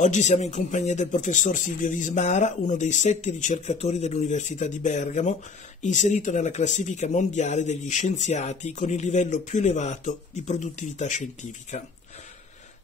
Oggi siamo in compagnia del professor Silvio Vismara, uno dei sette ricercatori dell'Università di Bergamo, inserito nella classifica mondiale degli scienziati con il livello più elevato di produttività scientifica.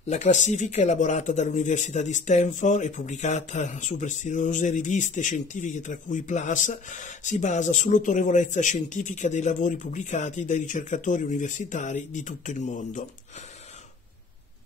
La classifica, elaborata dall'Università di Stanford e pubblicata su prestigiose riviste scientifiche tra cui PLAS, si basa sull'autorevolezza scientifica dei lavori pubblicati dai ricercatori universitari di tutto il mondo.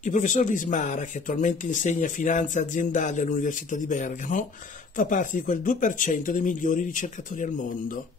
Il professor Vismara, che attualmente insegna finanza aziendale all'Università di Bergamo, fa parte di quel 2% dei migliori ricercatori al mondo.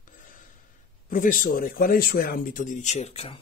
Professore, qual è il suo ambito di ricerca?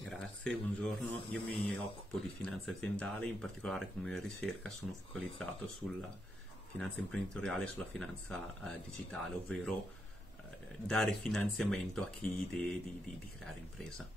Grazie, buongiorno. Io mi occupo di finanza aziendale, in particolare come ricerca sono focalizzato sulla finanza imprenditoriale e sulla finanza eh, digitale, ovvero eh, dare finanziamento a chi ha idee di, di, di creare impresa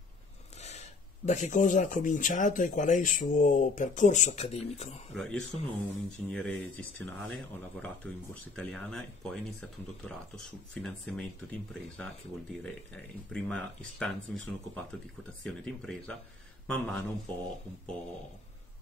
da che cosa ha cominciato e qual è il suo percorso accademico? Allora, io sono un ingegnere gestionale, ho lavorato in borsa italiana e poi ho iniziato un dottorato sul finanziamento di impresa, che vuol dire eh, in prima istanza mi sono occupato di quotazione di impresa, man mano un po', un po',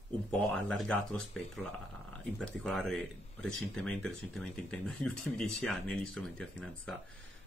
un po allargato lo spettro, la, in particolare recentemente, recentemente intendo negli ultimi dieci anni, agli strumenti della finanza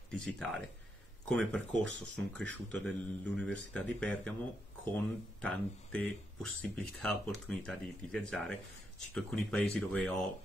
digitale. Come percorso sono cresciuto all'Università di Bergamo, con tante possibilità, opportunità di, di, viaggiare. Cito alcuni paesi dove ho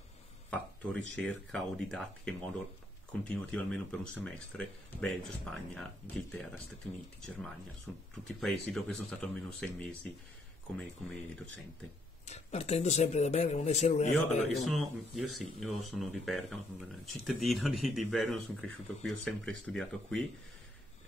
fatto ricerca o didattica in modo continuativo almeno per un semestre, Belgio, Spagna, Inghilterra, Stati Uniti, Germania, sono tutti paesi dove sono stato almeno sei mesi come, come docente. Partendo sempre da Bergamo, non essere un io, allora, io, sono, io sì, io sono di Bergamo, sono cittadino di, di Bergamo, sono cresciuto qui, ho sempre studiato qui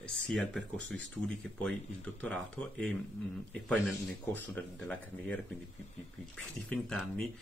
sia il percorso di studi che poi il dottorato e, mm, e poi nel, nel, corso del, della carriera, quindi più, più, più, più di vent'anni,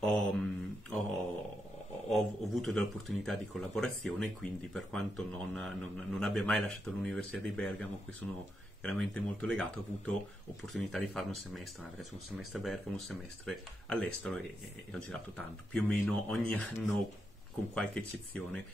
ho, mm, ho, ho, ho, avuto delle opportunità di collaborazione, quindi per quanto non, non, non, abbia mai lasciato l'Università di Bergamo, a cui sono veramente molto legato, ho avuto opportunità di fare un semestre, un semestre a Bergamo, un semestre all'estero e, e ho girato tanto, più o meno ogni anno con qualche eccezione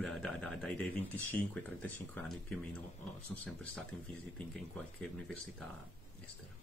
da, da, da, dai, dai 25 ai 35 anni più o meno oh, sono sempre stato in visiting in qualche università estera.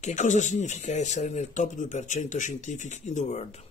Che cosa significa essere nel top 2% scientific in the world?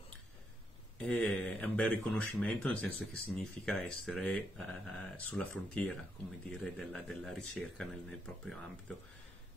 È, è un bel riconoscimento nel senso che significa essere uh, sulla frontiera, come dire, della, della ricerca nel, nel proprio ambito.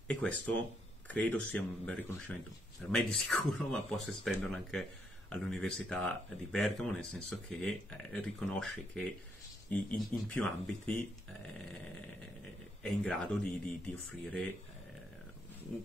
E questo credo sia un bel riconoscimento, per me di sicuro, ma posso estenderlo anche all'Università di Bergamo, nel senso che eh, riconosce che in, in più ambiti eh, è in grado di, di, di offrire eh,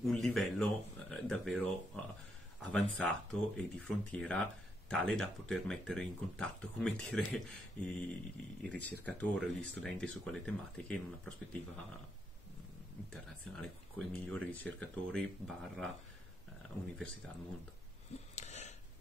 un, livello eh, davvero eh, avanzato e di frontiera tale da poter mettere in contatto, come dire, i, i ricercatori o gli studenti su quelle tematiche in una prospettiva mm, internazionale con i migliori ricercatori barra eh, università al mondo.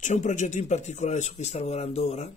C'è un progetto in particolare su cui sta lavorando ora?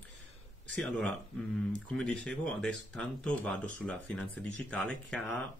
Sì, allora, mh, mm, come dicevo, adesso tanto vado sulla finanza digitale che ha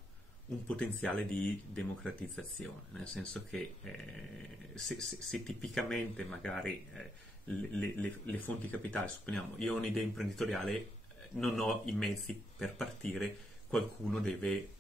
un potenziale di democratizzazione, nel senso che eh, se, se, se, tipicamente magari eh, le, le, le, fonti capitali, supponiamo, io ho un'idea imprenditoriale, eh, non ho i mezzi per partire, qualcuno deve eh,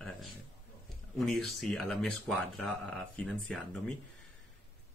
unirsi alla mia squadra finanziandomi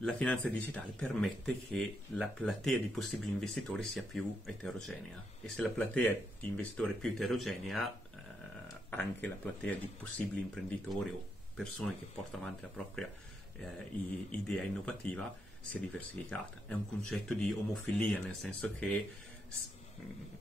la finanza digitale permette che la platea di possibili investitori sia più eterogenea e se la platea di investitori è più eterogenea, eh, anche la platea di possibili imprenditori o persone che portano avanti la propria eh, idea innovativa sia diversificata. È un concetto di omofilia, nel senso che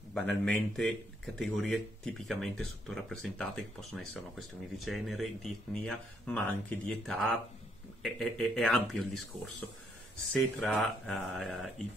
banalmente categorie tipicamente sottorappresentate che possono essere una questione di genere, di etnia, ma anche di età, è, è, è ampio il discorso. Se tra uh, i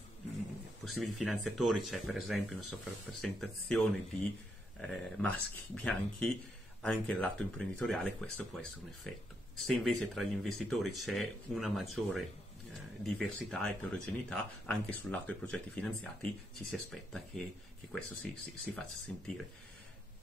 possibili finanziatori c'è per esempio una sovrappresentazione di eh, maschi bianchi, anche lato imprenditoriale questo può essere un effetto. Se invece tra gli investitori c'è una maggiore eh, diversità, eterogeneità, anche sul lato dei progetti finanziati ci si aspetta che, che questo si, si, si faccia sentire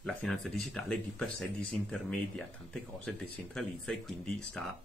la finanza digitale di per sé disintermedia tante cose, decentralizza e quindi sta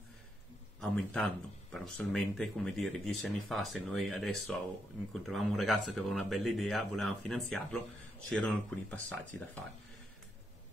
aumentando. Paradossalmente, come dire, dieci anni fa, se noi adesso incontravamo un ragazzo che aveva una bella idea, volevamo finanziarlo, c'erano alcuni passaggi da fare.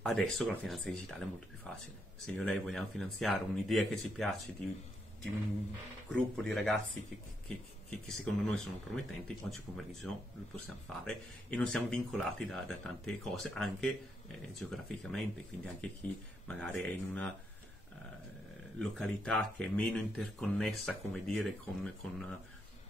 Adesso con la finanza digitale è molto più facile. Se io e lei vogliamo finanziare un'idea che ci piace di, di un gruppo di ragazzi che, che, che, che, secondo noi sono promettenti, oggi pomeriggio lo possiamo fare e non siamo vincolati da, da tante cose, anche eh, geograficamente, quindi anche chi magari è in una eh, località che è meno interconnessa, come dire, con, con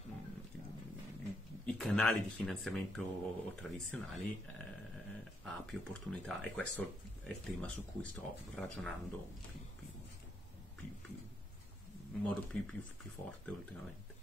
mm, i canali di finanziamento tradizionali, eh, ha più opportunità e questo è il tema su cui sto ragionando più, più, più, in modo più, forte ultimamente.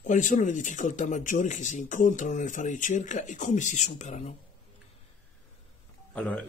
Quali sono le difficoltà maggiori che si incontrano nel fare ricerca e come si superano? Allora,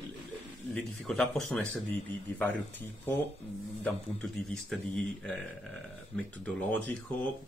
le difficoltà possono essere di, di, di, vario tipo, da un punto di vista di, eh, metodologico,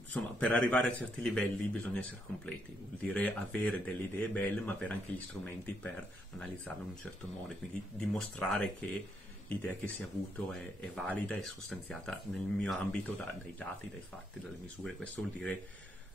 insomma, per arrivare a certi livelli bisogna essere completi, vuol dire avere delle idee belle, ma avere anche gli strumenti per analizzarle in un certo modo, quindi dimostrare che l'idea che si è avuto è, è valida e sostanziata nel mio ambito da, dai dati, dai fatti, dalle misure. Questo vuol dire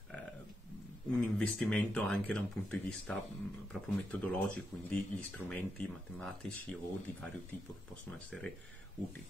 eh, un investimento anche da un punto di vista proprio metodologico, quindi gli strumenti matematici o di vario tipo che possono essere utili.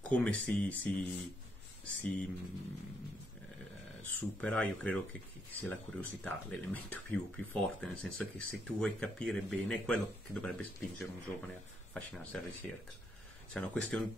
Come si, si, si eh, supera? Io credo che, che, sia la curiosità l'elemento più, più forte, nel senso che se tu vuoi capire bene è quello che dovrebbe spingere un giovane a affascinarsi alla ricerca c'è una questione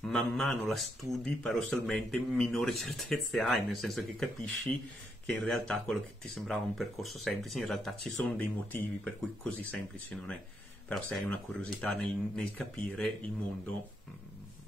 man mano la studi paradossalmente minore certezze hai, nel senso che capisci che in realtà quello che ti sembrava un percorso semplice, in realtà ci sono dei motivi per cui così semplice non è. Però se hai una curiosità nel, nel capire il mondo mm,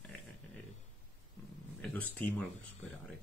è, è, è, lo stimolo per superare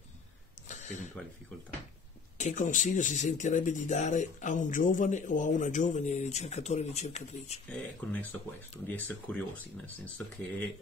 eventuali difficoltà. Che consiglio si sentirebbe di dare a un giovane o a una giovane ricercatore o ricercatrice? È connesso a questo, di essere curiosi, nel senso che eh,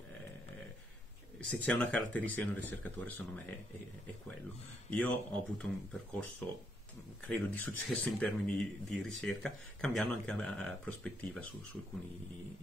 se c'è una caratteristica di un ricercatore, secondo me è, è, quello. Io ho avuto un percorso, credo, di successo in termini di ricerca, cambiando anche la prospettiva su, su alcuni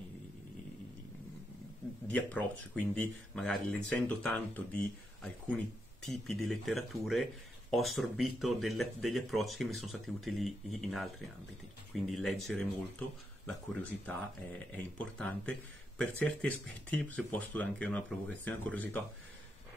di approccio, quindi magari leggendo tanto di alcuni tipi di letterature ho assorbito delle, degli approcci che mi sono stati utili in altri ambiti. Quindi leggere molto, la curiosità è, è importante. Per certi aspetti, se posso anche una provocazione, una curiosità,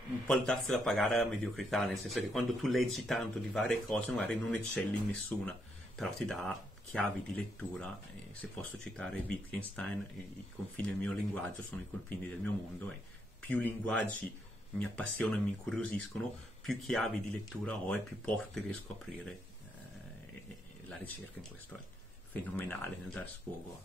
un po' il darsi da pagare alla mediocrità, nel senso che quando tu leggi tanto di varie cose, magari non eccelli in nessuna, però ti dà chiavi di lettura. E se posso citare Wittgenstein, i confini del mio linguaggio sono i confini del mio mondo e più linguaggi mi appassionano e mi incuriosiscono, più chiavi di lettura ho e più porte riesco a aprire. Eh, la ricerca in questo è fenomenale nel dare sfogo a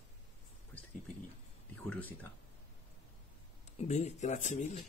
questi tipi di, di curiosità. Bene, grazie mille.